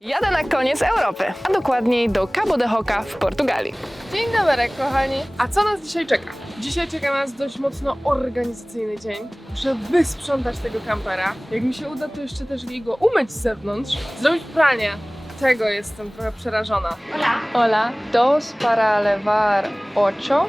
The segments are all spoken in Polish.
Jadę na koniec Europy, a dokładniej do Cabo de Hoca w Portugalii. Dzień dobry, kochani. A co nas dzisiaj czeka? Dzisiaj czeka nas dość mocno organizacyjny dzień. Muszę wysprzątać tego kampera. Jak mi się uda, to jeszcze też go umyć z zewnątrz, zrobić pranie. Tego jestem trochę przerażona. Hola. Hola, dos para levar ocho,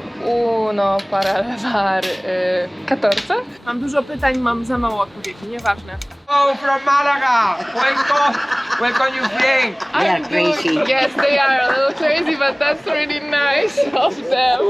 uno para levar y, 14. Mam dużo pytań, mam za mało odpowiedzi, nieważne. Oh, from Malaga. Welcome, welcome you friend. They are I'm crazy. Yes, they are a little crazy, but that's really nice of them.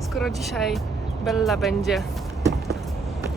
Skoro dzisiaj Bella będzie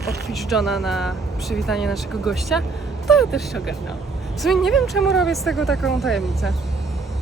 odpiszczona na przywitanie naszego gościa, to ja też się ogarnęłam. W sumie nie wiem, czemu robię z tego taką tajemnicę.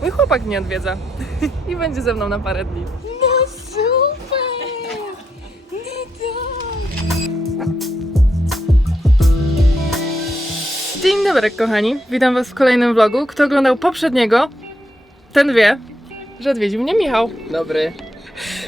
Mój chłopak mnie odwiedza i będzie ze mną na parę dni. No super! Dzień dobry, kochani. Witam Was w kolejnym vlogu. Kto oglądał poprzedniego, ten wie, że odwiedził mnie Michał. Dobry.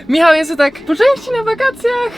Michał jest tak po części na wakacjach,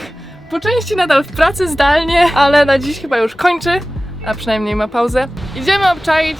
po części nadal w pracy zdalnie, ale na dziś chyba już kończy, a przynajmniej ma pauzę. Idziemy obczaić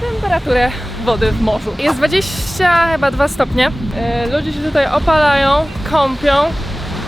temperaturę wody w morzu. Jest 20 chyba 2 stopnie. E, Ludzie się tutaj opalają, kąpią,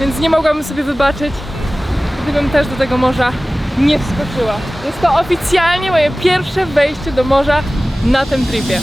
więc nie mogłabym sobie wybaczyć, gdybym też do tego morza nie wskoczyła. Jest to oficjalnie moje pierwsze wejście do morza na tym tripie.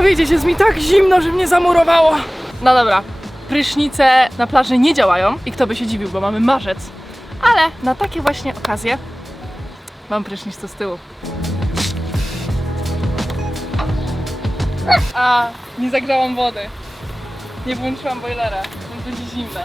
Powiedzieć, jest mi tak zimno, że mnie zamurowało. No dobra, prysznice na plaży nie działają i kto by się dziwił, bo mamy marzec. Ale na takie właśnie okazje mam prysznic z tyłu. A, nie zagrzałam wody. Nie włączyłam boilera, więc będzie zimna.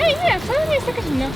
Ej, nie, wcale nie jest taka zimna.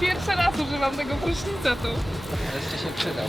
Pierwszy raz używam tego prysznica tu. Jeszcze się przydał.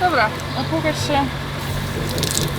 Dobra, opłukać się.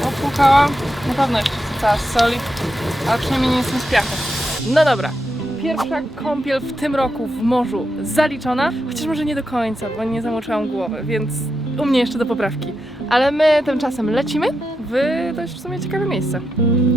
Opłukałam. Na pewno jeszcze cała z soli, ale przynajmniej nie jestem z piachu. No dobra. Pierwsza kąpiel w tym roku w morzu zaliczona, chociaż może nie do końca, bo nie zamoczyłam głowy, więc u mnie jeszcze do poprawki. Ale my tymczasem lecimy w dość w sumie ciekawe miejsce,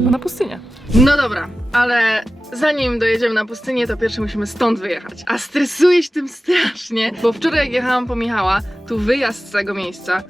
bo na pustynię. No dobra, ale zanim dojedziemy na pustynię, to pierwsze musimy stąd wyjechać. A stresuję się tym strasznie, bo wczoraj jak jechałam po Michała, tu wyjazd z tego miejsca,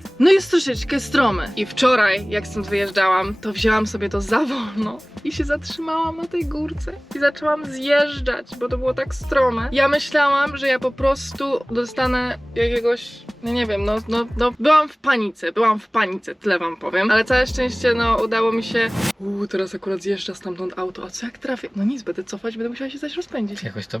no jest troszeczkę stromy. I wczoraj, jak stąd wyjeżdżałam, to wzięłam sobie to za wolno i się zatrzymałam na tej górce i zaczęłam zjeżdżać, bo to było tak strome. Ja myślałam, że ja po prostu dostanę jakiegoś, no nie wiem, no, no, no byłam w panice, byłam w panice, tyle wam powiem. Ale całe szczęście, no udało mi się... Uuu, teraz akurat zjeżdża stamtąd auto, a co jak trafię? No nic, będę cofać, będę musiała się zaś rozpędzić. Jakoś to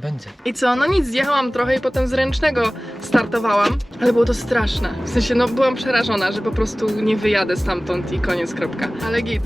będzie. I co, no nic, zjechałam trochę i potem z ręcznego startowałam, ale było to straszne. W sensie, no byłam przerażona, że po prostu nie wyjadę stamtąd i koniec, kropka. Ale git,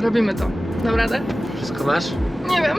robimy to. Dam radę? Wszystko masz? Nie wiem.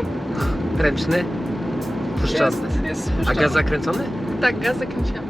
Ręczny? Jest, Puszczony. jest A spuszczony. gaz zakręcony? Tak, gaz zakręciłam.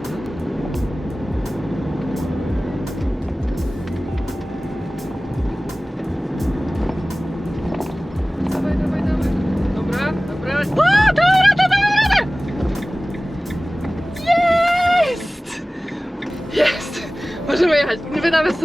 Dawaj, dawaj, dawaj. Dobra, dobra.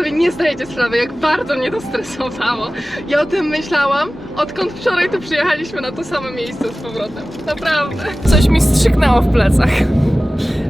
Sobie nie zdajecie sprawy, jak bardzo mnie to stresowało. Ja o tym myślałam, odkąd wczoraj tu przyjechaliśmy na to samo miejsce z powrotem. Naprawdę. Coś mi strzyknęło w plecach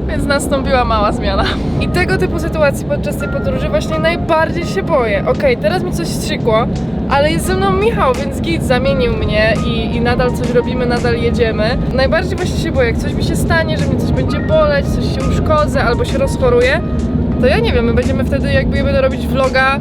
więc nastąpiła mała zmiana. I tego typu sytuacji podczas tej podróży właśnie najbardziej się boję. Okej, teraz mi coś strzykło, ale jest ze mną Michał, więc git zamienił mnie i, i nadal coś robimy, nadal jedziemy. Najbardziej właśnie się boję, jak coś mi się stanie, że mnie coś będzie boleć, coś się uszkodzę albo się rozchoruję, to ja nie wiem, my będziemy wtedy jakby ja będę robić vloga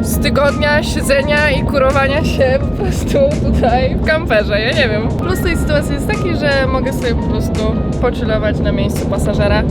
z tygodnia siedzenia i kurowania się po prostu tutaj w kamperze, ja nie wiem. Plus tej sytuacji jest taki, że mogę sobie po prostu pochillować na miejscu pasażera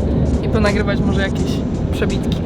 i ponagrywać może jakieś przebitki.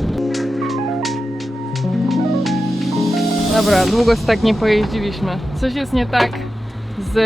Dobra, długo się tak nie pojeździliśmy. Coś jest nie tak z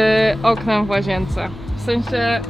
oknem w łazience. W sensie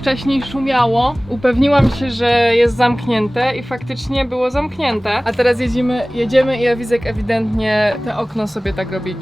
wcześniej szumiało, upewniłam się, że jest zamknięte i faktycznie było zamknięte. A teraz jedziemy, jedziemy i Awizek ewidentnie te okno sobie tak robi.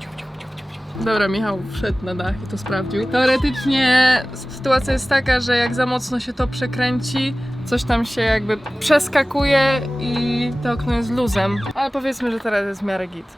Dobra, Michał wszedł na dach i to sprawdził. Teoretycznie sytuacja jest taka, że jak za mocno się to przekręci, coś tam się jakby przeskakuje i to okno jest luzem. Ale powiedzmy, że teraz jest w miarę git.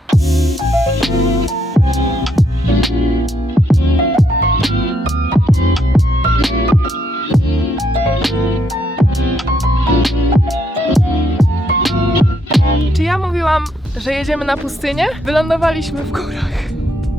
Ja mówiłam, że jedziemy na pustynię? Wylądowaliśmy w górach.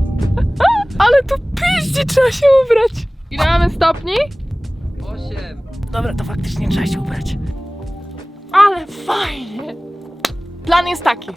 Ale tu piździ, trzeba się ubrać. Ile mamy stopni? 8. Dobra, to faktycznie trzeba się ubrać. Ale fajnie! Plan jest taki.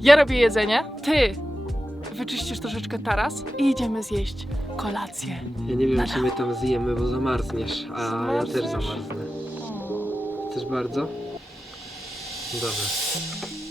Ja robię jedzenie, ty wyczyścisz troszeczkę taras i idziemy zjeść kolację. Ja nie wiem, czy my tam zjemy, bo zamarzniesz, a ja też zamarznę. Chcesz bardzo? Dobra.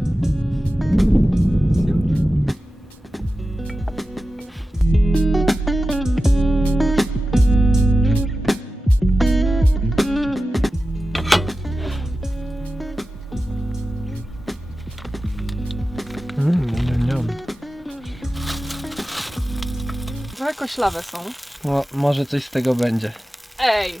Koślawe są. No, może coś z tego będzie. Ej,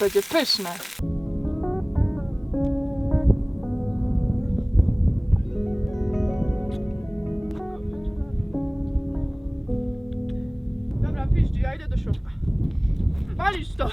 będzie pyszne. Dobra, piździ, ja idę do środka. Walić to!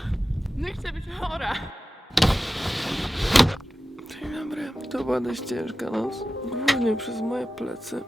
Nie chcę być chora. Dzień dobry. To była dość ciężka noc. Głównie przez moje plecy.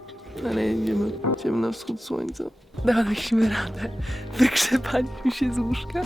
Ale jedziemy, idziemy na wschód słońca. Daliśmy radę. Wykrzepaliśmy się z łóżka.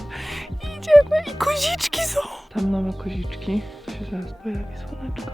Idziemy i koziczki są. Tam mamy koziczki. To się zaraz pojawi słoneczko.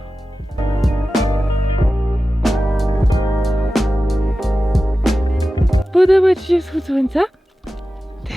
Podoba Ci się wschód słońca?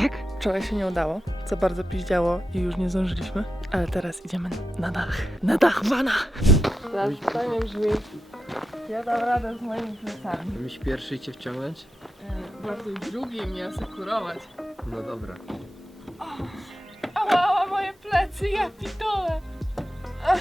Tak. Wczoraj się nie udało, co bardzo piździało i już nie zdążyliśmy. Ale teraz idziemy na dach. Na dach wana! Teraz pytanie brzmi, ja dam radę z moimi plecami. Myśl pierwszy i cię wciągnąć? Bardziej drugi mnie asekurować. No dobra. Ała, ała, moje plecy, ja pitole. Ach,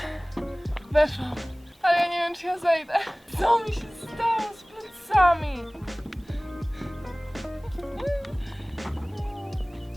Weszłam, ale ja nie wiem, czy ja zejdę. Co mi się stało z plecami?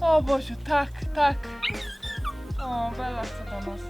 O Boziu, tak, tak. O, Bella chce do nas.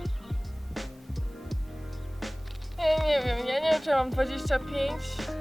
Ja nie wiem, ja nie wiem, czy ja mam 25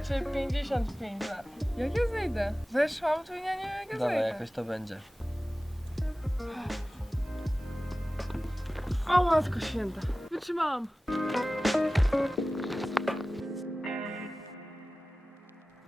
czy 55 lat. Jak ja zejdę? Weszłam tu i ja nie wiem, jak ja Dobra, zejdę. jakoś to będzie. O matko święta. Wytrzymałam.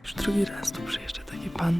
Już drugi raz tu przyjeżdża taki pan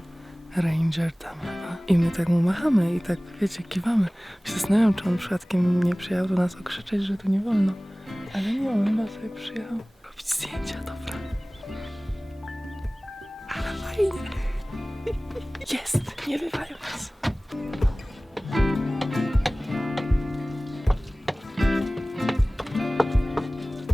ranger tam. I my tak mu machamy i tak, wiecie, kiwamy. Się zastanawiam, czy on przypadkiem nie przyjechał do nas okrzyczeć, że tu nie wolno. Ale nie, on chyba sobie przyjechał robić zdjęcia, dobra. Ale fajnie. Jest, nie wywają nas.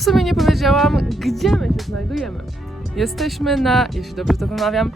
W sumie nie powiedziałam, gdzie my się znajdujemy. Jesteśmy na, jeśli dobrze to wymawiam,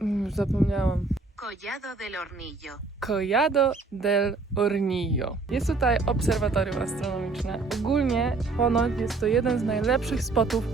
mm, już zapomniałam. Collado del Hornillo. Collado del Hornillo. Jest tutaj obserwatorium astronomiczne. Ogólnie ponoć jest to jeden z najlepszych spotów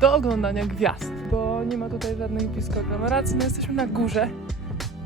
do oglądania gwiazd, bo nie ma tutaj żadnej blisko aglomeracji. No jesteśmy na górze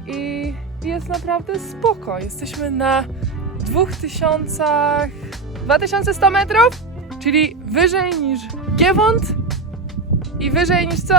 i jest naprawdę spoko. Jesteśmy na 2000... 2100 metrów, czyli wyżej niż Giewont i wyżej niż co?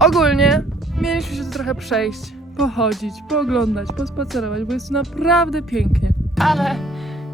Ogólnie mieliśmy się tu trochę przejść, pochodzić, pooglądać, pospacerować, bo jest tu naprawdę pięknie. Ale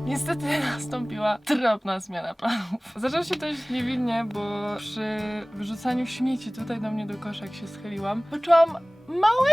niestety nastąpiła drobna zmiana planów. Zaczęło się dość niewinnie, bo przy wyrzucaniu śmieci tutaj do mnie do kosza, jak się schyliłam, poczułam mały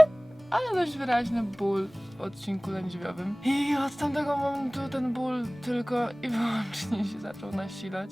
ale dość wyraźny ból w odcinku lędźwiowym. I od tamtego momentu ten ból tylko i wyłącznie się zaczął nasilać.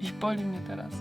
I boli mnie teraz.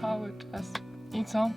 Cały czas. I co?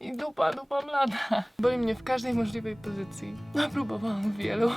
I dupa, dupa blada. Boli mnie w każdej możliwej pozycji. No, próbowałam wielu.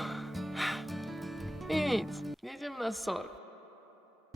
I nic. Jedziemy na SOR.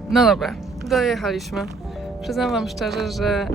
No dobra, dojechaliśmy. Przyznam wam szczerze, że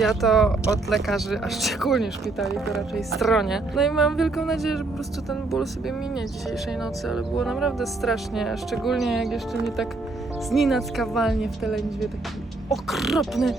ja to od lekarzy, a szczególnie szpitali, to raczej stronie. No i mam wielką nadzieję, że po prostu ten ból sobie minie dzisiejszej nocy, ale było naprawdę strasznie, szczególnie jak jeszcze mnie tak znienacka walnie w te lędźwie, taki okropny,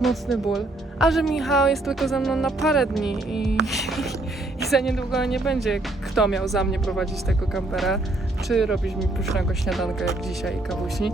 mocny ból. A że Michał jest tylko ze mną na parę dni i, i za niedługo nie będzie kto miał za mnie prowadzić tego kampera, czy robić mi pysznego śniadanka jak dzisiaj kawusi,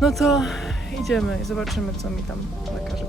no to idziemy i zobaczymy, co mi tam lekarze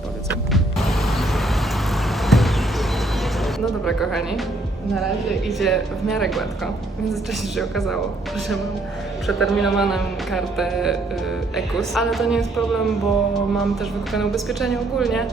No dobra, kochani. Na razie idzie w miarę gładko. W międzyczasie się okazało, że mam przeterminowaną kartę y, EKUS, ale to nie jest problem, bo mam też wykupione ubezpieczenie ogólnie,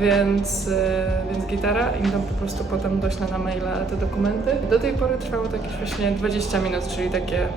więc, y, więc gitara i dam po prostu potem doślę na maila te dokumenty. Do tej pory trwało to jakieś właśnie 20 minut, czyli takie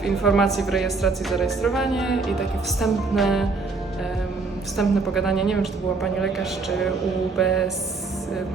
w informacji w rejestracji zarejestrowanie i takie wstępne, em, wstępne pogadanie. Nie wiem, czy to była pani lekarz, czy UBS,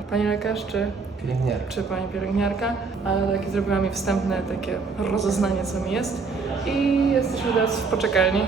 pani lekarz, czy Pielęgniarka. czy pani pielęgniarka, ale takie zrobiła mi wstępne takie rozeznanie, co mi jest. I jesteśmy teraz w poczekalni,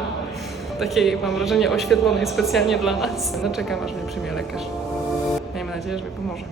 takiej mam wrażenie oświetlonej specjalnie dla nas. No czekam, aż mnie przyjmie lekarz. Miejmy nadzieję, że mi pomoże.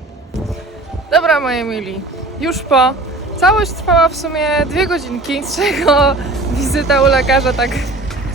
Dobra, moi mili, już po. Całość trwała w sumie dwie godzinki, z czego wizyta u lekarza tak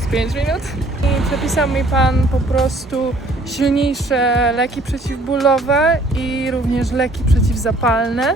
z 5 minut. I przepisał mi pan po prostu silniejsze leki przeciwbólowe i również leki przeciwzapalne.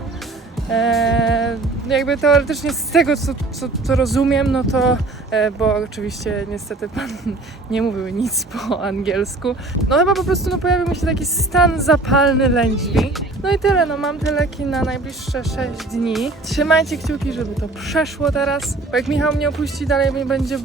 Eee, jakby teoretycznie z tego, co, co, co rozumiem, no to, e, bo oczywiście niestety pan nie mówił nic po angielsku, no chyba po prostu no, pojawił mi się taki stan zapalny lędźwi. No i tyle, no mam te leki na najbliższe 6 dni. Trzymajcie kciuki, żeby to przeszło teraz, bo jak Michał mnie opuści, dalej mnie będzie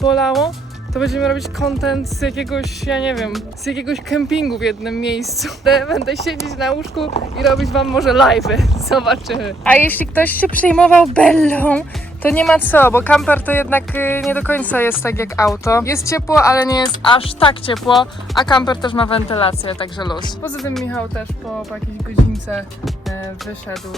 bolało, to będziemy robić content z jakiegoś, ja nie wiem, z jakiegoś kempingu w jednym miejscu. Będę siedzieć na łóżku i robić wam może live'y. Zobaczymy. A jeśli ktoś się przejmował Bellą, to nie ma co, bo kamper to jednak y, nie do końca jest tak jak auto. Jest ciepło, ale nie jest aż tak ciepło, a kamper też ma wentylację, także luz. Poza tym Michał też po, po jakiejś godzince e, wyszedł,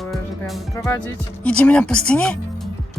żeby ją wyprowadzić. Jedziemy na pustynię?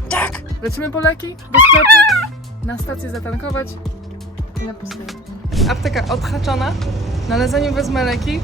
Tak! Lecimy po leki, do sklepu, na stację zatankować i na pustynię. Apteka odhaczona, no ale zanim wezmę leki,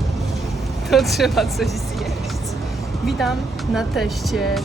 to trzeba coś zjeść. Witam na teście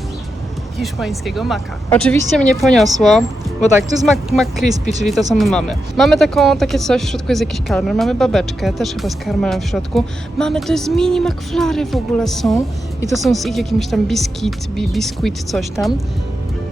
hiszpańskiego maka. Oczywiście mnie poniosło, bo tak, to jest Mac, McCrispy, czyli to, co my mamy. Mamy taką, takie coś, w środku jest jakiś karmel, mamy babeczkę, też chyba z karmelem w środku. Mamy, to jest mini McFlurry w ogóle są i to są z ich jakimś tam biskit, bi, biskuit, coś tam.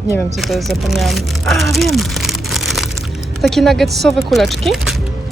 Nie wiem, co to jest, zapomniałam. A, wiem! Takie nuggetsowe kuleczki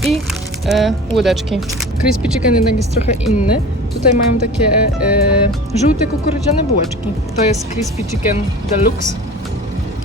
i e, łódeczki. Crispy chicken jednak jest trochę inny. Tutaj mają takie e, żółte kukurydziane bułeczki. To jest crispy chicken deluxe.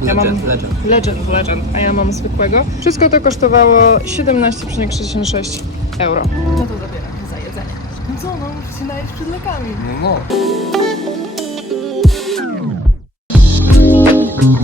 Ja mam Legend, legend. legend, legend, a ja mam zwykłego. Wszystko to kosztowało 17,66 euro. No to zabieram za jedzenie. No co, no się najeść przed lekami. No,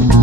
no.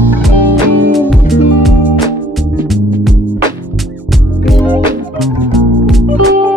Przyznam,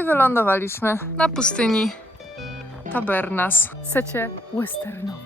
i wylądowaliśmy na pustyni Tabernas. Secie westernowych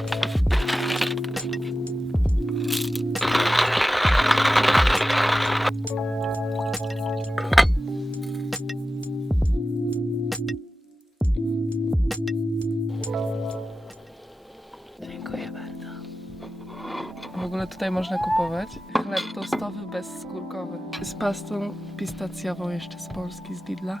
można kupować. Chleb tostowy bezskórkowy. Z pastą pistacjową jeszcze z Polski, z Lidla.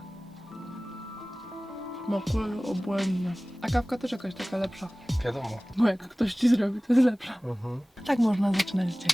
Smakuje obłędnie. A kawka też jakaś taka lepsza. Wiadomo. Bo jak ktoś ci zrobi, to jest lepsza. Mhm. Tak można zaczynać dzień.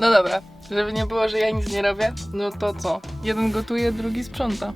No dobra, żeby nie było, że ja nic nie robię, no to co? Jeden gotuje, drugi sprząta.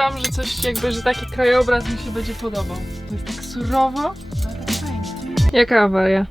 Sądziłam, że coś jakby, że taki krajobraz mi się będzie podobał. To jest tak surowo, ale tak fajnie. Jaka awaria?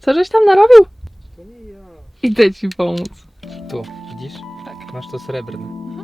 Co żeś tam narobił? To nie ja. Idę ci pomóc. Tu, widzisz? Tak. Masz to srebrne.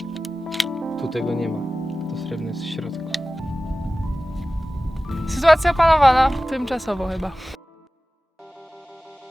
Tu tego nie ma. To srebrne jest w środku. Sytuacja panowana, tymczasowo chyba.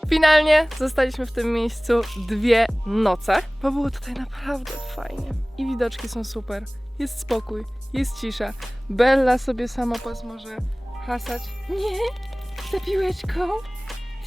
Finalnie zostaliśmy w tym miejscu dwie noce, bo było tutaj naprawdę fajnie. I widoczki są super, jest spokój, jest cisza. Bella sobie sama pas może hasać. Nie, za piłeczką.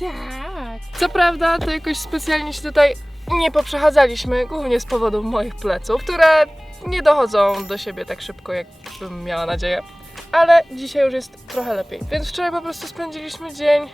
Tak. Co prawda, to jakoś specjalnie się tutaj nie poprzechadzaliśmy, głównie z powodu moich pleców, które nie dochodzą do siebie tak szybko, jak bym miała nadzieję ale dzisiaj już jest trochę lepiej. Więc wczoraj po prostu spędziliśmy dzień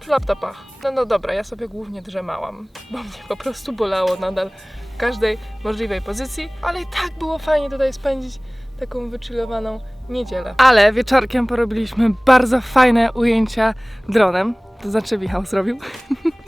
przy laptopach. No, no dobra, ja sobie głównie drzemałam, bo mnie po prostu bolało nadal w każdej możliwej pozycji, ale i tak było fajnie tutaj spędzić taką wychillowaną niedzielę. Ale wieczorkiem porobiliśmy bardzo fajne ujęcia dronem, to znaczy Michał zrobił.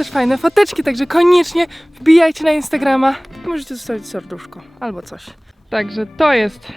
też fajne foteczki, także koniecznie wbijajcie na Instagrama. Możecie zostawić serduszko albo coś. Także to jest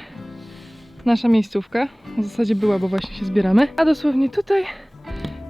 nasza miejscówka. W zasadzie była, bo właśnie się zbieramy. A dosłownie tutaj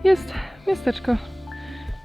jest miasteczko,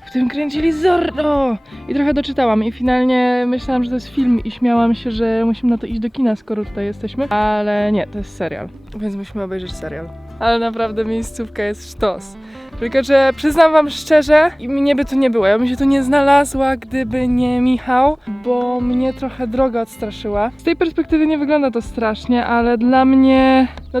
w którym kręcili Zorro. I trochę doczytałam i finalnie myślałam, że to jest film i śmiałam się, że musimy na to iść do kina, skoro tutaj jesteśmy. Ale nie, to jest serial. Więc musimy obejrzeć serial. Ale naprawdę miejscówka jest sztos. Tylko, że przyznam wam szczerze, mnie by tu nie było. Ja bym się tu nie znalazła, gdyby nie Michał, bo mnie trochę droga odstraszyła. Z tej perspektywy nie wygląda to strasznie, ale dla mnie, no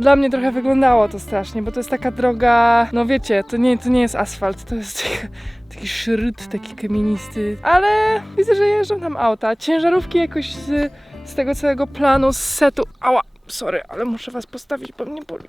dla mnie trochę wyglądało to strasznie, bo to jest taka droga, no wiecie, to nie, to nie jest asfalt, to jest taki, taki szryt, taki kamienisty, ale widzę, że jeżdżą tam auta. Ciężarówki jakoś z, z tego całego planu, z setu, ała, sorry, ale muszę was postawić, bo mnie boli.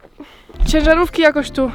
Ciężarówki jakoś tu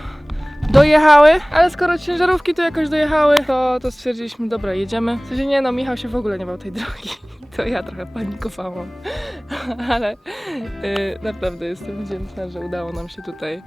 dojechały, ale skoro ciężarówki tu jakoś dojechały, to, to stwierdziliśmy, dobra, jedziemy. W sensie nie, no Michał się w ogóle nie bał tej drogi, to ja trochę panikowałam, ale y, naprawdę jestem wdzięczna, że udało nam się tutaj,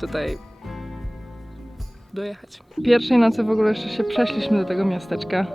tutaj dojechać. Pierwszej nocy w ogóle jeszcze się przeszliśmy do tego miasteczka.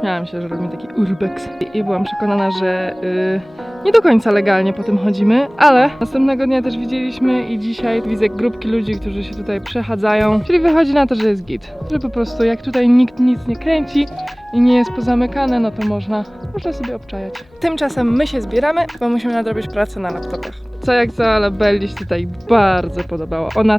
Śmiałam się, że robimy taki urbex i, i byłam przekonana, że y, nie do końca legalnie po tym chodzimy, ale następnego dnia też widzieliśmy i dzisiaj widzę grupki ludzi, którzy się tutaj przechadzają, czyli wychodzi na to, że jest git, że po prostu jak tutaj nikt nic nie kręci i nie jest pozamykane, no to można, można sobie obczajać. Tymczasem my się zbieramy, bo musimy nadrobić pracę na laptopach. Co jak co, ale Belli się tutaj bardzo podobało. Ona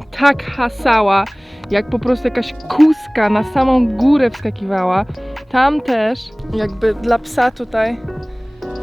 tak hasała, jak po prostu jakaś kuska na samą górę wskakiwała. Tam też, jakby dla psa tutaj,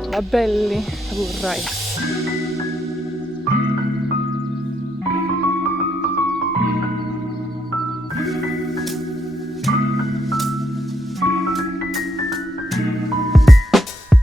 dla Belli, raj.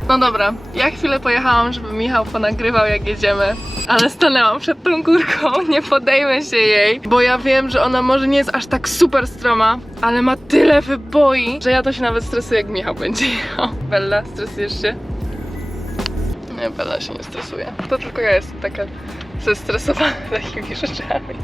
No dobra, ja chwilę pojechałam, żeby Michał ponagrywał jak jedziemy, ale stanęłam przed tą górką, nie podejmę się jej, bo ja wiem, że ona może nie jest aż tak super stroma, ale ma tyle wyboi, że ja to się nawet stresuję, jak Michał będzie jechał. Bella, stresujesz się? Nie, Bella się nie stresuje. To tylko ja jestem taka zestresowana takimi rzeczami.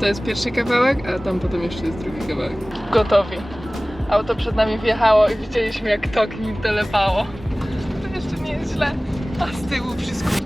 To jest pierwszy kawałek, a tam potem jeszcze jest drugi kawałek. Gotowi. Auto przed nami wjechało i widzieliśmy jak to nim telepało. To jeszcze nie jest źle. A z tyłu wszystko.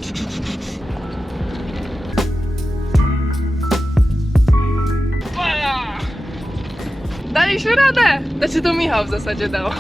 Daliśmy radę! Znaczy to Michał w zasadzie dał.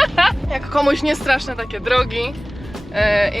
Jak komuś nie straszne takie drogi,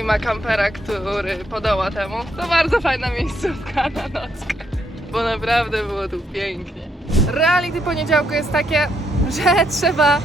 i ma kampera, który podoła temu. To bardzo fajna miejscówka na nockę, bo naprawdę było tu pięknie. Reality poniedziałku jest takie, że trzeba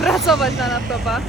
pracować na laptopach.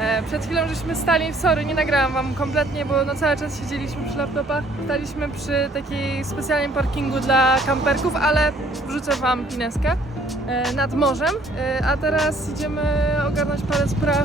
E, Przed chwilą żeśmy stali, sorry, nie nagrałam wam kompletnie, bo no cały czas siedzieliśmy przy laptopach. Staliśmy przy takiej specjalnym parkingu dla kamperków, ale wrzucę wam pineskę e, nad morzem. E, A teraz idziemy ogarnąć parę spraw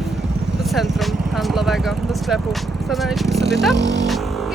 do centrum handlowego, do sklepu. Stanęliśmy sobie tam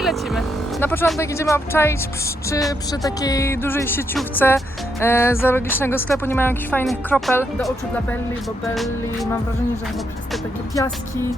i lecimy. Na początek idziemy obczaić, przy, czy przy takiej dużej sieciówce e, zoologicznego sklepu nie mają jakichś fajnych kropel do oczu dla Belli, bo Belli mam wrażenie, że chyba przez te takie piaski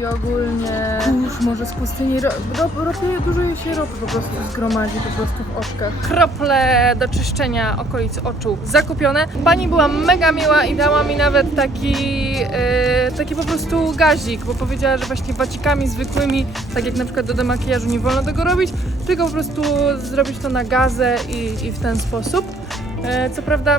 i ogólnie kurz może z pustyni, ro, ro, dużo się ropy po prostu zgromadzi po prostu w oczkach. Krople do czyszczenia okolic oczu zakupione. Pani była mega miła i dała mi nawet taki, e, taki po prostu gazik, bo powiedziała, że właśnie wacikami zwykłymi, tak jak na przykład do demakijażu nie wolno tego robić, tylko po prostu zrobić to na gazę i, i w ten sposób. E, Co prawda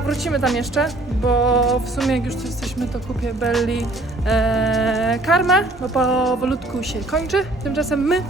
wrócimy tam jeszcze, bo w sumie jak już tu jesteśmy, to kupię Belli e, karmę, bo powolutku się kończy. Tymczasem my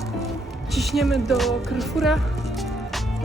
ciśniemy do Carrefoura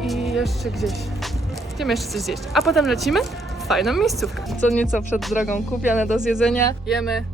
i jeszcze gdzieś. Idziemy jeszcze coś zjeść, a potem lecimy w fajną miejscówkę. Co nieco przed drogą kupione do zjedzenia, jemy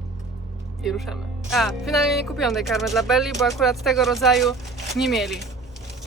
i ruszamy. A, finalnie nie kupiłam tej karmy dla Belli, bo akurat tego rodzaju nie mieli.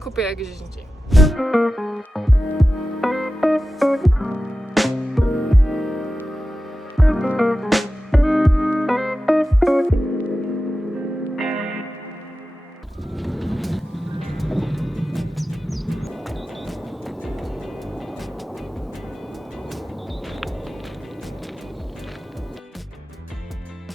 Kupię jak gdzieś indziej.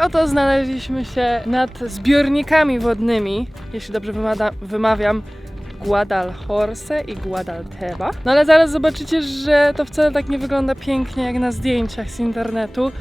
Oto znaleźliśmy się nad zbiornikami wodnymi, jeśli dobrze wymawiam, Guadalhorce i Guadalteba. No ale zaraz zobaczycie, że to wcale tak nie wygląda pięknie jak na zdjęciach z internetu,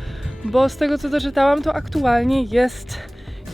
bo z tego co doczytałam, to aktualnie jest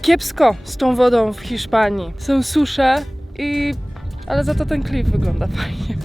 kiepsko z tą wodą w Hiszpanii. Są susze i... ale za to ten klif wygląda fajnie.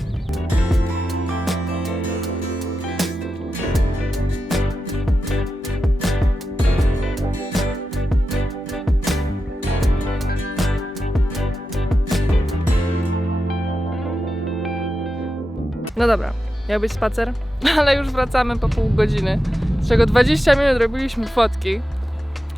No dobra, miał być spacer, ale już wracamy po pół godziny, z czego 20 minut robiliśmy fotki.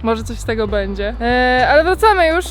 Może coś z tego będzie. Eee, ale wracamy już,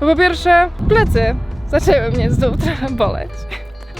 bo po pierwsze plecy zaczęły mnie z dół trochę boleć.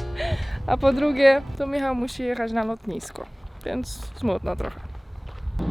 A po drugie, to Michał musi jechać na lotnisko, więc smutno trochę.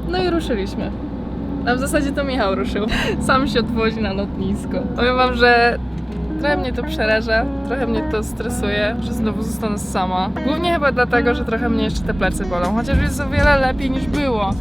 No i ruszyliśmy. A w zasadzie to Michał ruszył. Sam się odwozi na lotnisko. Powiem wam, że Trochę mnie to przeraża, trochę mnie to stresuje, że znowu zostanę sama. Głównie chyba dlatego, że trochę mnie jeszcze te plecy bolą, chociaż jest o wiele lepiej niż było.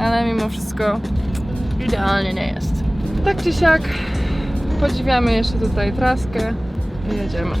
Ale mimo wszystko idealnie nie jest. Tak czy siak podziwiamy jeszcze tutaj traskę i jedziemy.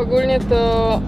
Ogólnie to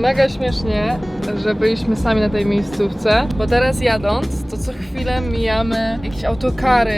mega śmiesznie, że byliśmy sami na tej miejscówce, bo teraz jadąc, to co chwilę mijamy jakieś autokary,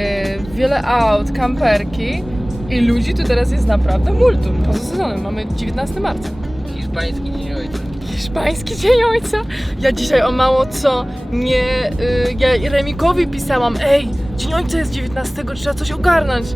wiele aut, kamperki i ludzi tu teraz jest naprawdę multum. Poza sezonem mamy 19 marca. Hiszpański dzień ojca. Hiszpański Dzień Ojca. Ja dzisiaj o mało co nie. Y, ja Remikowi pisałam, ej, Dzień Ojca jest 19, trzeba coś ogarnąć.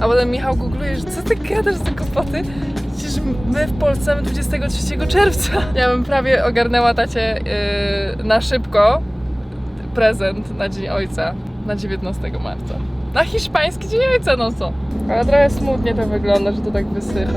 A potem Michał googluje, że co ty gadasz za kłopoty? Przecież my w Polsce mamy 23 czerwca. Ja bym prawie ogarnęła tacie y, na szybko prezent na Dzień Ojca na 19 marca. Na hiszpański Dzień Ojca, no co? Ale trochę smutnie to wygląda, że to tak wysycha.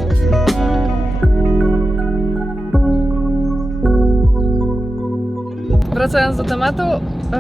Wracając do tematu,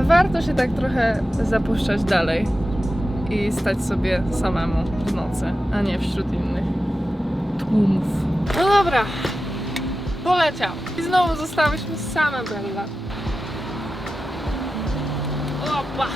warto się tak trochę zapuszczać dalej i stać sobie samemu w nocy, a nie wśród innych tłumów. No dobra, poleciał. I znowu zostałyśmy same, Bella. Opa!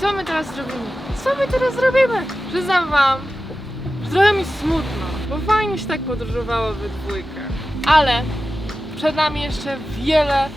Co my teraz zrobimy? Co my teraz zrobimy? Przyznam wam, że trochę mi smutno, bo fajnie się tak podróżowało we dwójkę. Ale przed nami jeszcze wiele,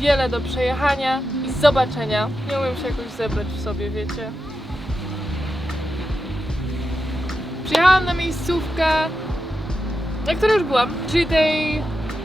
wiele do przejechania i zobaczenia. Nie umiem się jakoś zebrać w sobie, wiecie. Przyjechałam na miejscówkę, na której już byłam, czyli tej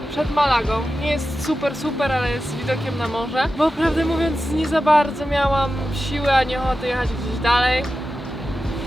przed Malagą. Nie jest super, super, ale jest widokiem na morze. Bo prawdę mówiąc, nie za bardzo miałam siły ani ochoty jechać gdzieś dalej,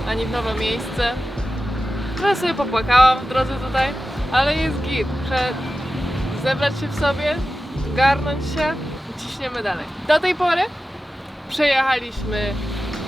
ani w nowe miejsce. Trochę sobie popłakałam w drodze tutaj, ale jest git. Muszę zebrać się w sobie, garnąć się i ciśniemy dalej. Do tej pory przejechaliśmy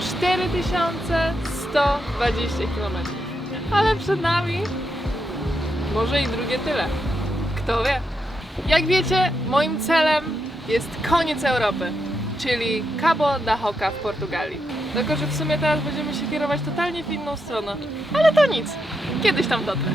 4120 km. Ale przed nami może i drugie tyle. Kto wie? Jak wiecie, moim celem jest koniec Europy, czyli Cabo da Roca w Portugalii. Tylko, że w sumie teraz będziemy się kierować totalnie w inną stronę. Ale to nic, kiedyś tam dotrę.